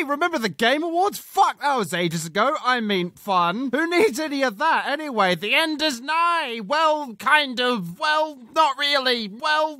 Hey, remember the Game Awards? Fuck, that was ages ago. I mean, fun. Who needs any of that anyway? The end is nigh. Well, kind of. Well, not really. Well,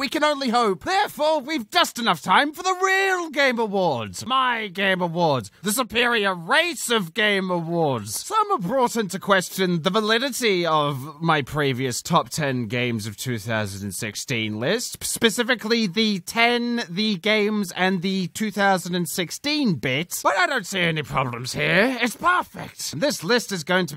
we can only hope. Therefore, we've just enough time for the real Game Awards. My Game Awards. The superior race of Game Awards. Some have brought into question the validity of my previous top 10 games of 2016 list, specifically the 10, the games, and the 2016 bits. But I don't see any problems here. It's perfect. This list is going to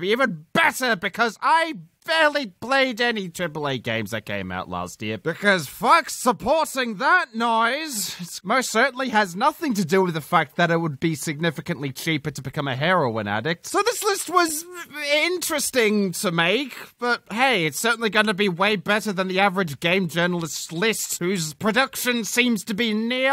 be even better because I barely played any AAA games that came out last year because fuck supporting that noise. It most certainly has nothing to do with the fact that it would be significantly cheaper to become a heroin addict. So this list was interesting to make, but hey, it's certainly going to be way better than the average game journalist list whose production seems to be near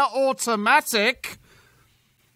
automatic.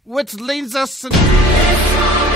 Which leads us to.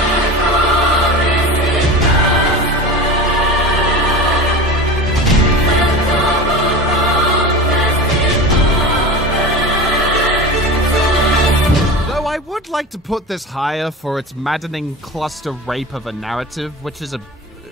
Would like to put this higher for its maddening cluster rape of a narrative, which is a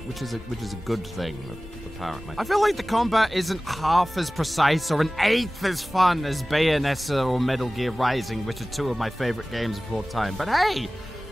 which is a which is a good thing apparently. I feel like the combat isn't half as precise or an eighth as fun as Bayonetta or Metal Gear Rising, which are two of my favorite games of all time. But hey,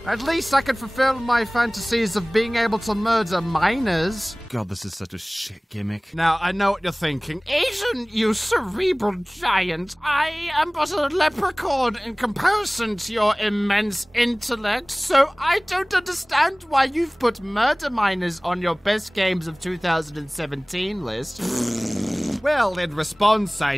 at least I can fulfill my fantasies of being able to murder minors. God, this is such a shit gimmick. Now, I know what you're thinking. Asian, you cerebral giant. I am but a leprechaun in comparison to your immense intellect, so I don't understand why you've put murder minors on your best games of 2017 list. Well, in response, I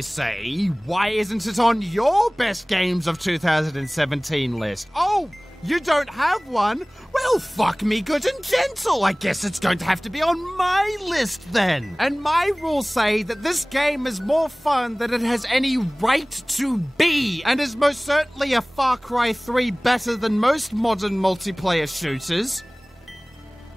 say, why isn't it on your best games of 2017 list? Oh, you don't have one? Well, fuck me good and gentle. I guess it's going to have to be on my list then. And my rules say that this game is more fun than it has any right to be, and is most certainly a Far Cry 3 better than most modern multiplayer shooters.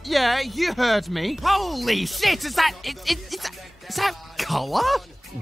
Yeah, you heard me. Holy shit, is that. Is, is, is that, is that color?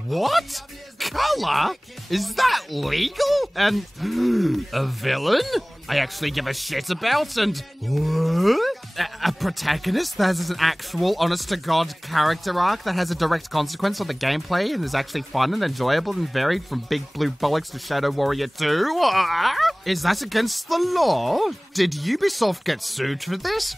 What? Color? Is that legal? And a villain? I actually give a shit about and? A, a protagonist that has an actual honest to god character arc that has a direct consequence on the gameplay and is actually fun and enjoyable and varied from Big Blue Bollocks to Shadow Warrior 2? Ah? Is that against the law? Did Ubisoft get sued for this?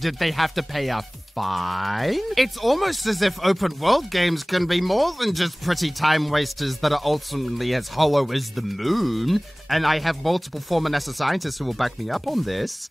Did they have to pay a fine? It's almost as if open world games can be more than just pretty time wasters that are ultimately as hollow as the moon. And I have multiple former NASA scientists who will back me up on this.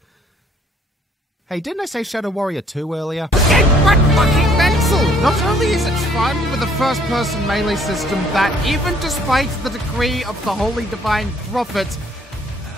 Hey, didn't I say Shadow Warrior 2 earlier? Get what fucking mental! Not only is it fun with a first person melee system that, even despite the decree of the Holy Divine Prophet,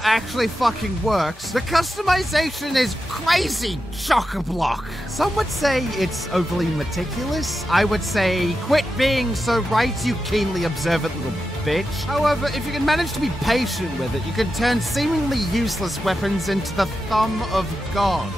actually fucking works. The customization is crazy, chock-a-block. Some would say it's overly meticulous. I would say, quit being so right, you keenly observant little bitch. However, if you can manage to be patient with it, you can turn seemingly useless weapons into the thumb of God.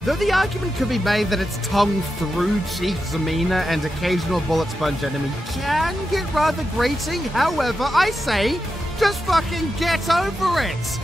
Though the argument could be made that its tongue through Chief Zamina and occasional bullet sponge enemy can get rather grating, however, I say, just fucking get over it!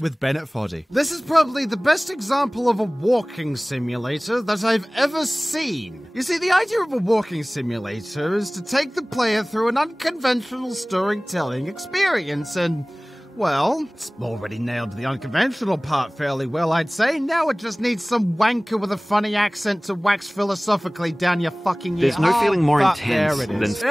With Bennett Foddy. This is probably the best example of a walking simulator that I've ever seen. You see, the idea of a walking simulator is to take the player through an unconventional storytelling experience and well, it's already nailed the unconventional part fairly well, I'd say. Now it just needs some wanker with a funny accent to wax philosophically down your fucking ear. There's no Oh, feeling more intense there it is. than-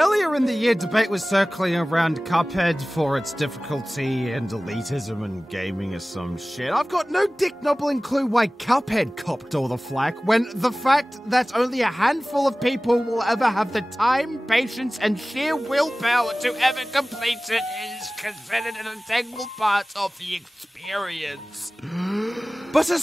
Earlier in the year, debate was circling around Cuphead for its difficulty and elitism and gaming or some shit. I've got no dick knobbling clue why Cuphead copped all the flack when the fact that only a handful of people will ever have the time, patience, and sheer willpower to ever complete it is considered an integral part of the experience. But as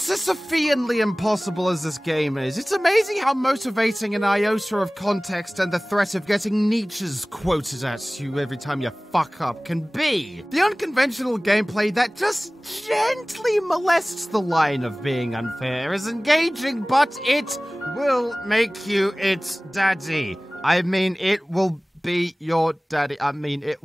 Sisypheanly impossible as this game is, it's amazing how motivating an iota of context and the threat of getting Nietzsche's quoted at you every time you fuck up can be. The unconventional gameplay that just gently molests the line of being unfair is engaging, but it will make you its daddy. I mean, it will be your daddy. I mean, it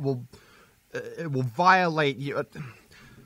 will. Uh, It will violate you.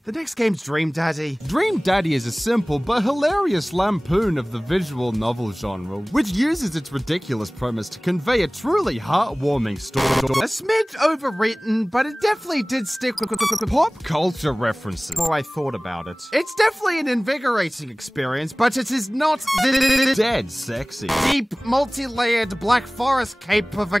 The next game's Dream Daddy. Dream Daddy is a simple but hilarious lampoon of the visual novel genre, which uses its ridiculous premise to convey a truly heartwarming story. A smidge overwritten, but it definitely did stick with pop culture references. More I thought about it. It's definitely an invigorating experience, but it is not dead sexy. Deep, multi-layered Black Forest cape of a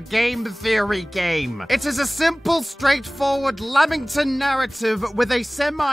game theory game. It is a simple, straightforward Lamington narrative with a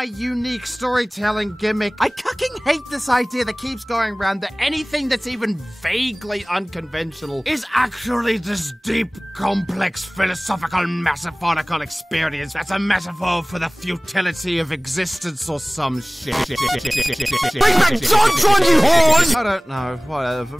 semi-unique storytelling gimmick. I fucking hate this idea that keeps going around that anything that's even vaguely unconventional is actually this deep, complex, philosophical, metaphorical experience that's a metaphor for the futility of existence or some shit. Bring back JonTron, you horn! I don't know, whatever.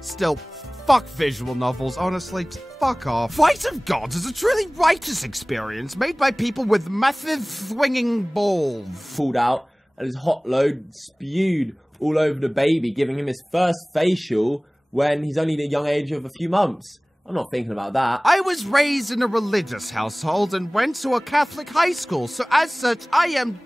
Still, fuck visual novels, honestly. Fuck off. Fight of Gods is a truly righteous experience made by people with massive swinging balls. Pulled out and his hot load spewed all over the baby, giving him his first facial when he's only the young age of a few months. I'm not thinking about that. I was raised in a religious household and went to a Catholic high school, so as such, I am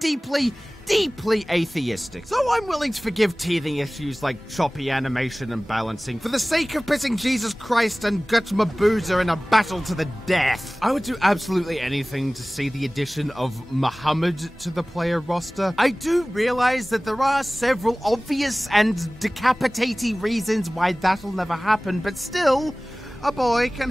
deeply, deeply atheistic. So I'm willing to forgive teething issues like choppy animation and balancing for the sake of putting Jesus Christ and Gautama Buddha in a battle to the death. I would do absolutely anything to see the addition of Muhammad to the player roster. I do realize that there are several obvious and decapitating reasons why that'll never happen, but still, a boy can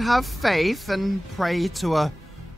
have faith and pray to a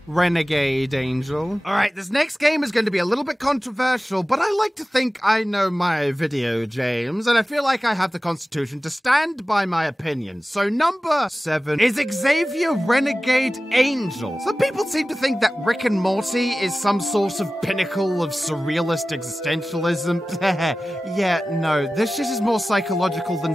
renegade angel. All right, this next game is going to be a little bit controversial, but I like to think I know my video, James, and I feel like I have the constitution to stand by my opinion. So number seven is Xavier Renegade Angel. Some people seem to think that Rick and Morty is some sort of pinnacle of surrealist existentialism. yeah, no, this shit is more psychological than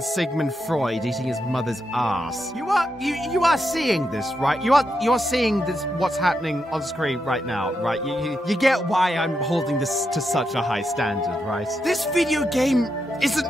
Sigmund Freud eating his mother's ass. You are you you are seeing this, right? You are you are seeing this what's happening on screen right now, right? You, you, you get why I'm holding this to such a high standard, right? This video game isn't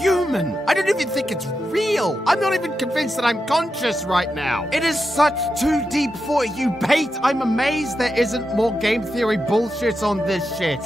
human. I don't even think it's real. I'm not even convinced that I'm conscious right now. It is such too deep for you, bait. I'm amazed there isn't more game theory bullshit on this shit.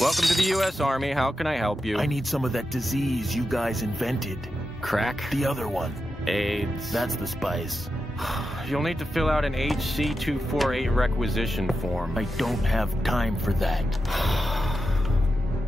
Welcome to the U.S. Army. How can I help you? I need some of that disease you guys invented. crack. The other one. AIDS. That's the spice. You'll need to fill out an HC248 requisition form. I don't have time for that.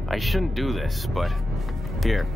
I shouldn't do this, but here.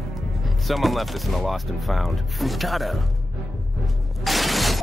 Someone left this in the lost and found. Frittata.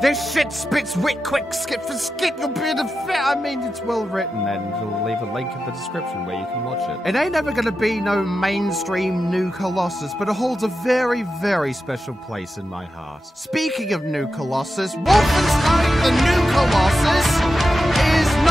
This shit spits wit quick, skit for skit, you'll be in a fit. I mean, it's well written, and you'll leave a link in the description where you can watch it. It ain't ever gonna be no mainstream new Colossus, but it holds a very, very special place in my heart. Speaking of new Colossus, Wolfenstein the New Colossus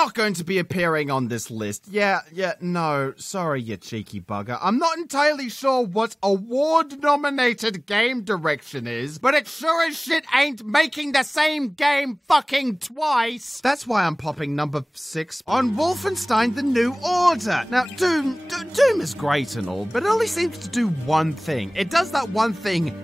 not going to be appearing on this list. Yeah, yeah, no. Sorry, you cheeky bugger. I'm not entirely sure what award nominated game direction is, but it sure as shit ain't making the same game fucking twice. That's why I'm popping number six on Wolfenstein The New Order. Now, Doom, Do- Doom is great and all, but it only seems to do one thing. It does that one thing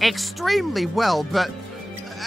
extremely well, but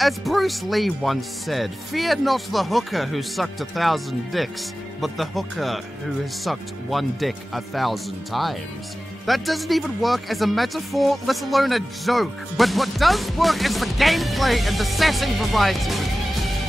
as Bruce Lee once said, fear not the hooker who sucked a thousand dicks, but the hooker who has sucked one dick a thousand times. That doesn't even work as a metaphor, let alone a joke. But what does work is the gameplay and the setting variety.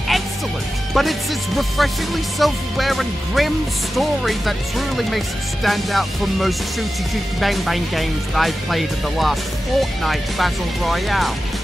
Excellent! But it's this refreshingly self-aware and grim story that truly makes it stand out from most shooty shooty bang bang games that I've played in the last fortnight battle royale.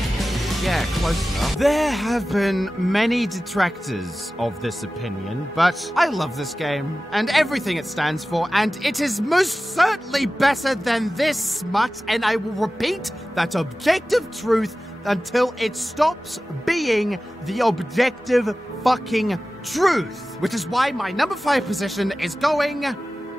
Yeah, close enough. There have been many detractors of this opinion, but I love this game and everything it stands for, and it is most certainly better than this smut, and I will repeat that objective truth until it stops being the objective fucking truth. Which is why my number five position is going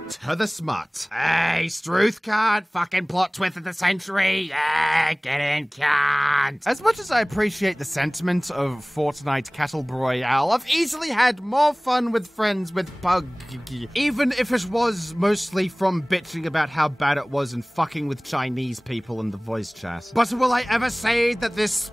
to the smut. Hey, Struth card, fucking plot twist of the century. Yeah, get in, cunt. As much as I appreciate the sentiment of Fortnite Cattle Royale, I've easily had more fun with friends with PUBG. Even if it was mostly from bitching about how bad it was and fucking with Chinese people in the voice chat. But will I ever say that this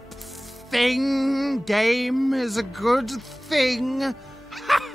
thing game is a good thing?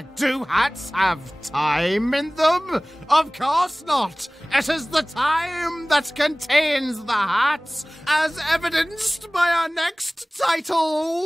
Do hats have time in them? Of course not. It is the time that contains the hats, as evidenced by our next title.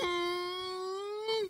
Hmm.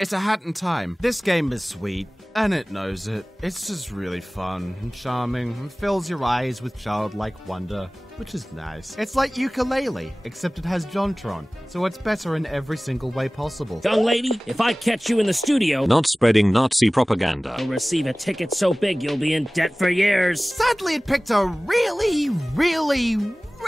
It's a hat in time. This game is sweet, and it knows it. It's just really fun and charming and fills your eyes with childlike wonder, which is nice. It's like Yooka-Laylee, except it has Jontron, so it's better in every single way possible. Young lady, if I catch you in the studio, Not spreading Nazi propaganda. you'll receive a ticket so big you'll be in debt for years. Sadly, it picked a really, really,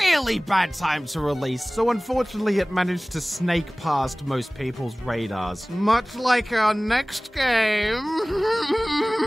really bad time to release, so unfortunately, it managed to snake past most people's radars. Much like our next game.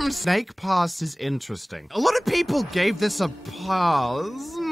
snake Pass is interesting. A lot of people gave this a pause.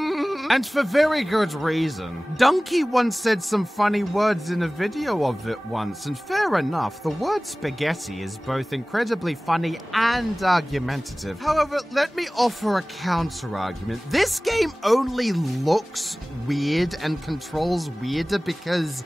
Mm-hmm. And for very good reason. Dunkey once said some funny words in a video of it once, and fair enough, the word spaghetti is both incredibly funny and argumentative. However, let me offer a counter argument. This game only looks weird and controls weirder because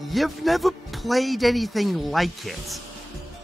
you've never played anything like it.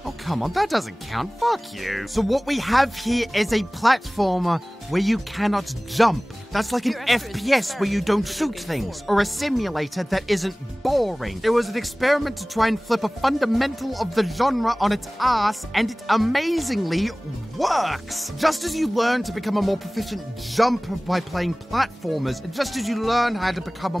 Oh, come on, that doesn't count. Fuck you. So, what we have here is a platformer where you cannot jump. That's like an FPS where you don't shoot things, or a simulator that isn't boring. It was an experiment to try and flip a fundamental of the genre on its ass, and it amazingly works. Just as you learn to become a more proficient jumper by playing platformers, and just as you learn how to become a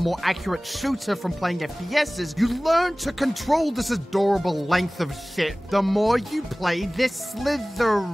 more accurate shooter from playing FPSs, you learn to control this adorable length of shit the more you play this slither.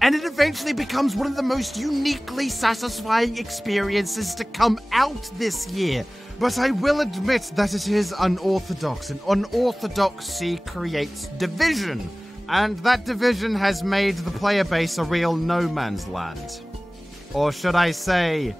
And it eventually becomes one of the most uniquely satisfying experiences to come out this year. But I will admit that it is unorthodox, and unorthodoxy creates division. And that division has made the player base a real no man's land. Or should I say,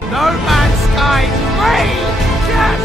No Man's Sky 3! Yes!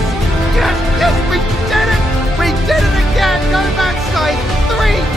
Yes! Yes! We did it! We did it again! No Man's Sky 3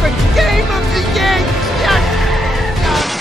for Game of the Year! Yes! Yes!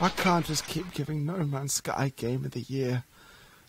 I can't just keep giving No Man's Sky Game of the Year.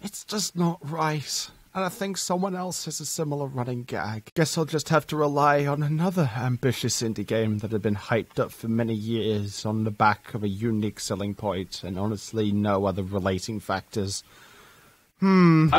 It's just not right. And I think someone else has a similar running gag. Guess I'll just have to rely on another ambitious indie game that had been hyped up for many years on the back of a unique selling point and honestly no other relating factors. Hmm.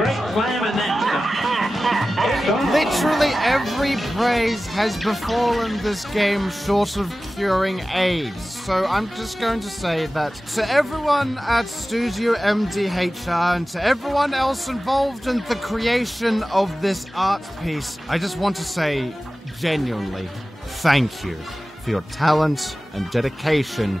Literally every praise has befallen this game short of curing AIDS. So I'm just going to say that to everyone at Studio MDHR and to everyone else involved in the creation of this art piece, I just want to say genuinely thank you for your talent and dedication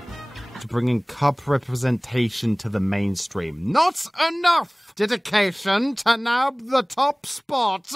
to bringing cup representation to the mainstream. Not enough dedication to nab the top spot.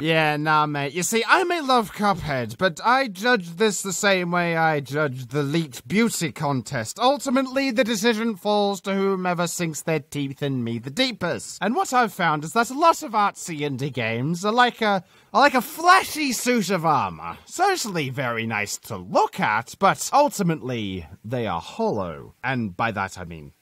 yeah, nah, mate. You see, I may love Cuphead, but I judge this the same way I judge the Leet Beauty Contest. Ultimately, the decision falls to whomever sinks their teeth in me the deepest. And what I've found is that a lot of artsy indie games are like a are like a flashy suit of armor. Certainly very nice to look at, but ultimately they are hollow. And by that I mean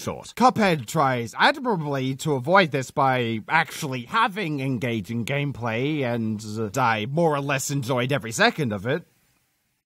short. Cuphead tries admirably to avoid this by actually having engaging gameplay, and uh, I more or less enjoyed every second of it.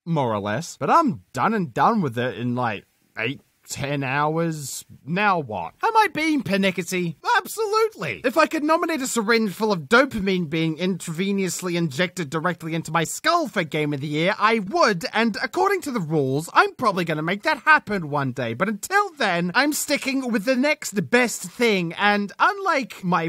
More or less. But I'm done and done with it in like eight, ten hours. Now what? Am I being pernickety? Absolutely. If I could nominate a syringe full of dopamine being intravenously injected directly into my skull for Game of the Year, I would, and according to the rules, I'm probably gonna make that happen one day. But until then, I'm sticking with the next best thing, and unlike my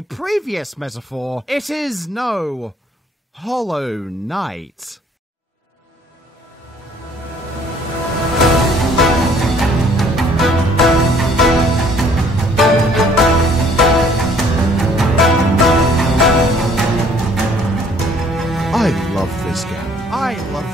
previous metaphor, it is no Hollow Knight.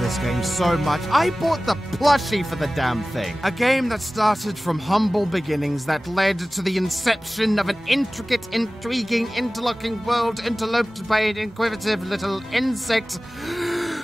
This game so much. I bought the plushie for the damn thing. A game that started from humble beginnings that led to the inception of an intricate, intriguing, interlocking world interloped by an inquisitive little insect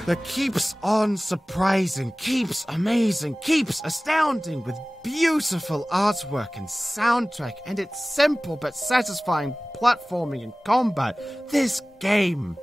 that keeps on surprising, keeps amazing, keeps astounding with beautiful artwork and soundtrack and its simple but satisfying platforming and combat. This game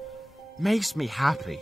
makes me happy.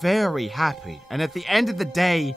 Very happy. And at the end of the day,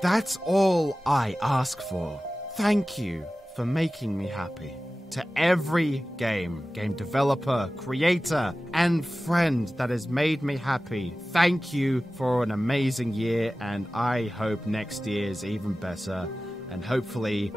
that's all I ask for. Thank you for making me happy. To every game, game developer, creator, and friend that has made me happy, thank you for an amazing year, and I hope next year is even better. And hopefully,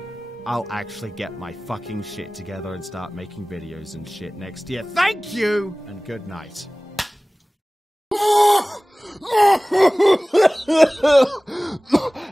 I'll actually get my fucking shit together and start making videos and shit next year. Thank you, and good night.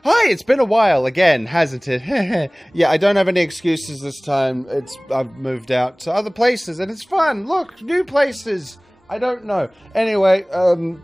Hi, it's been a while again, hasn't it? yeah, I don't have any excuses this time. It's I've moved out to other places and it's fun. Look, new places. I don't know. Anyway, um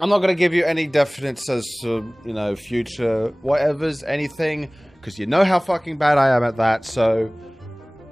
I'm not going to give you any definites as to, you know, future whatever's anything because you know how fucking bad I am at that. So,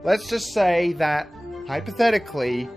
let's just say that hypothetically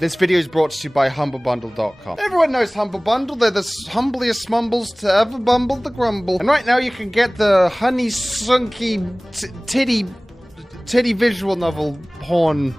this video is brought to you by HumbleBundle.com. Everyone knows Humble Bundle. They're the humbliest mumbles to ever bumble the grumble. And right now you can get the honey sunky titty titty visual novel porn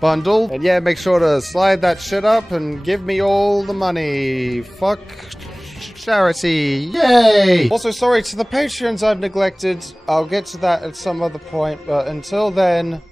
bundle. And yeah, make sure to slide that shit up and give me all the money. Fuck charity. Yay! Also, sorry to the patrons I've neglected. I'll get to that at some other point, but until then,